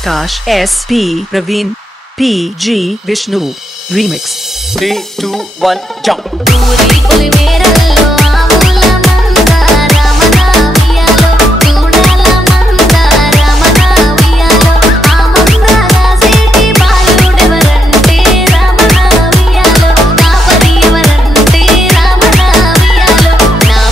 Akash S P Praveen P G Vishnu remix. Three two one जाओ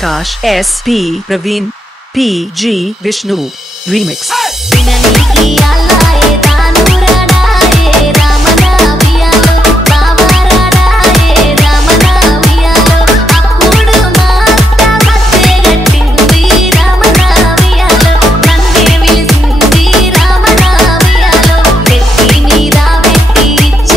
काश S P Praveen P G Vishnu remix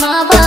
my body.